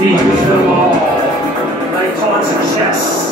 feet. I cause of chess.